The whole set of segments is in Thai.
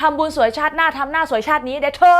ทำบุญสวยชาติหน้าทำหน้าสวยชาตินี้เด้เธอ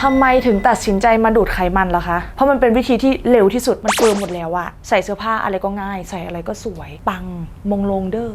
ทำไมถึงตัดสินใจมาดูดไขมันล่ะคะ เพราะมันเป็นวิธีที่เร็วที่สุดมันเฟิร์มหมดแล้วอะใส่เสื้อผ้าอะไรก็ง่าย ใส่อะไรก็สวย ปังมงลงเด้อ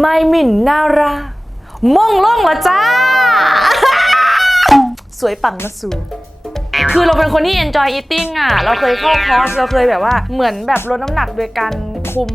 ไม่หมิ่นนารา มงล่องละจ้า วยปังนะสูคือเราเป็นคนที่ enjoy eating อะ เราเคยเข้าคอร์ส เราเคยแบบว่าเหมือนแบบลดน้ำหนักโดยการ คุม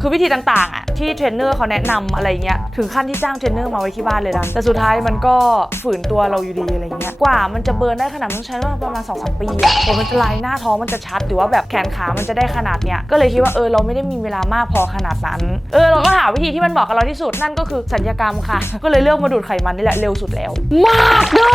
คือวิธีต่างๆอะที่เทรนเนอร์เขาแนะนำอะไรเงี้ยถึงขั้นที่จ้างเทรนเนอร์มาไว้ที่บ้านเลยนะแต่สุดท้ายมันก็ฝืนตัวเราอยู่ดีอะไรเงี้ยกว่ามันจะเบิร์นได้ขนาดต้องใช้เวลาประมาณ2อสปีอะกว่ามันจะลายหน้าท้องมันจะชัดหรือว่าแบบแขนขามันจะได้ขนาดเนี้ยก็เลยคิดว่าเออเราไม่ได้มีเวลามากพอขนาดนั้น เออเราก็หาวิธีที่มันเหมาะกับเราที่สุดนั่นก็คือสัญญกรรมค่ะ ก็เลยเลือกมาดูดไขมันนี่แหละเร็วสุดแล้ว มากเด้อ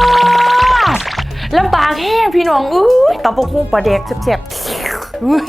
ลำบากแห้งพี่น้องอุ้ยตำปกหุ่งปลาเด็กเจ็บๆ อุ้ย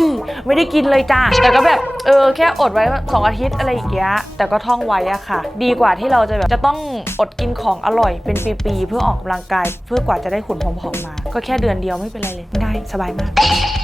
ไม่ได้กินเลยจ้าแต่ก็แบบเออแค่อดไว้สองอาทิตย์อะไรอย่างเงี้ยแต่ก็ท่องไว้อะค่ะ ดีกว่าที่เราจะแบบจะต้องอดกินของอร่อยเป็นปีๆเพื่อออกกำลังกาย เพื่อกว่าจะได้หุ่นผอมๆมา ก็แค่เดือนเดียวไม่เป็นไรเลยง่ายสบายมาก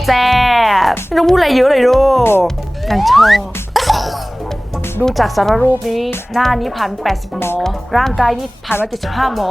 แซ่บไม่ต้องพูดอะไรเยอะเลยดูนางชอบ ดูจากสารรูปนี้หน้านี้พัน80หมอ ร่างกายนี่พันมา75หมอ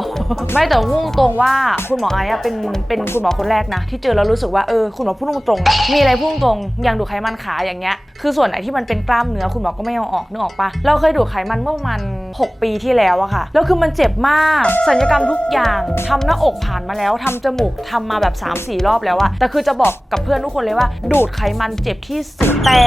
ไม่แต่พุ่งตรงว่าคุณหมอไอ้เป็นเป็นคุณหมอคนแรกนะ ที่เจอแล้วรู้สึกว่าเออคุณหมอพูดตรงๆมีอะไรพุ่งตรงอย่างดูไขมันขาอย่างเงี้ยคือส่วนไหนที่มันเป็นกล้ามเนื้อคุณหมอก็ไม่เอาออกนึกออกปะเราเคยดูไขมันเมื่อประมาณ6 ปีที่แล้วอะค่ะแล้วคือมันเจ็บมากสัญญกรรมทุกอย่างทำหน้าอกผ่านมาแล้วทำจมูกทำมาแบบ 3-4 รอบแล้วอะแต่คือจะบอกกับเพื่อนทุกคนเลยว่า ดูดไขมันเจ็บที่สุดแต่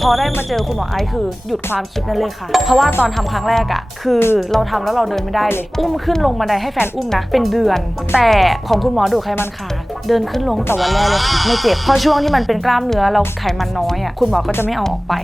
พอได้มาเจอคุณหมอไอซ์คือหยุดความคิดนั้นเลยค่ะ เพราะว่าตอนทำครั้งแรกอะคือเราทำแล้วเราเดินไม่ได้เลย อุ้มขึ้นลงบันไดให้แฟนอุ้มนะ เป็นเดือน แต่ของคุณหมอดูไขมันขาเดินขึ้นลงแต่วันแรกเลยค่ะไม่เจ็บเพราะช่วงที่มันเป็นกล้ามเนื้อเราไขมันน้อยอะคุณหมอก็จะไม่เอาออกไป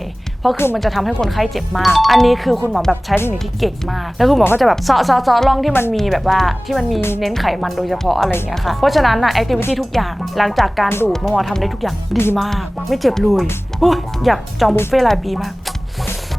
เพราะคือมันจะทำให้คนไข้เจ็บมาก อันนี้คือคุณหมอแบบใช้เทคนิคที่เก่งมาก แล้วคุณหมอก็จะแบบเซาะเซาะเซาะร่องที่มันมีแบบว่าที่มันมีเน้นไขมันโดยเฉพาะอะไรเงี้ยค่ะ เพราะฉะนั้นนะแอคทิวิตี้ทุกอย่าง หลังจากการดูดหมอทำได้ทุกอย่างดีมาก ไม่เจ็บเลยอยอยากจองบุฟเฟ่ต์รายปีมาก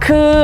คือ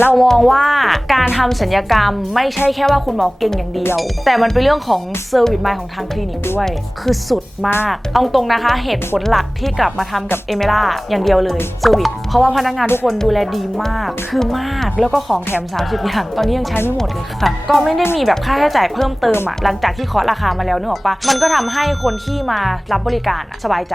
เรามองว่าการทำสัญญกรรมไม่ใช่แค่ว่าคุณหมอเก่งอย่างเดียว แต่มันเป็นเรื่องของเซอร์วิสไมของทางคลินิกด้วย คือสุดมาก เอาตรงนะคะเหตุผลหลักที่กลับมาทำกับเอเมล่าอย่างเดียวเลยเซอร์วิสเพราะว่าพนักงานทุกคนดูแลดีมาก คือมากแล้วก็ของแถม 30 อย่าง ตอนนี้ยังใช้ไม่หมดเลยค่ะ ก็ไม่ได้มีแบบค่าใช้จ่ายเพิ่มเติมอะหลังจากที่เคาะราคามาแล้วนึกออกปะมันก็ทำให้คนที่มารับบริการอะสบายใจ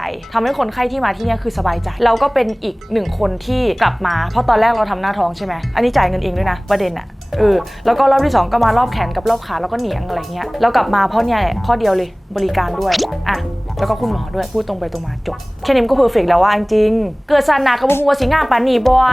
ทำให้คนไข้ที่มาที่นี่คือสบายใจ เราก็เป็นอีกหนึ่งคนที่กลับมา เพราะตอนแรกเราทำหน้าท้องใช่ไหมอันนี้จ่ายเงินเองด้วยนะประเด็นอะเออแล้วก็รอบที่ 2 ก็มารอบแขนกับรอบขาแล้วก็เหนียงอะไรเงี้ยแล้วกลับมาเพราะเนี่ยแหละข้อเดียวเลยบริการด้วยอะแล้วก็คุณหมอด้วยพูดตรงไปตรงมาจบแค่นี้มันก็เพอร์เฟกแล้วว่าจริงเกิดสันหนักกับบุหัวาสิงามปานนีบัว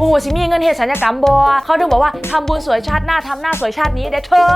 บุหัวสิมีเงินเหตุสัญญกรรมบัวเขาถึงบอกว่าทำบุญสวยชาติหน้าทำหน้าสวยชาตินี้เด้อเธอ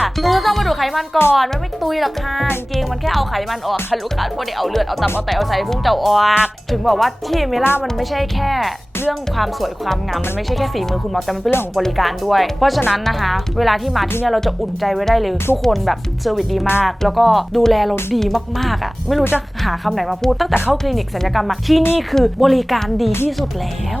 เธอต้อง ดูดไขมันก่อนมันไม่ตุยหรอกค่ะจริงๆมันแค่เอาไขมันออกค่ะลูกค้าพวกนี้เอาเลือดเอาตับเอาไตเอาไส้พุ่งเจ้าออกถึงบอกว่าที่เมล่ามันไม่ใช่แค่ เรื่องความสวยความงามมันไม่ใช่แค่ฝีมือคุณหมอแต่มันเป็นเรื่องของบริการด้วย เพราะฉะนั้นนะคะ เวลาที่มาที่เนี่ยเราจะอุ่นใจไว้ได้เลยทุกคนแบบเซอร์วิสดีมาก แล้วก็ดูแลเราดีมากๆอะไม่รู้จะหาคำไหนมาพูด ตั้งแต่เข้าคลินิกศัลยกรรมมาที่นี่คือบริการดีที่สุดแล้ว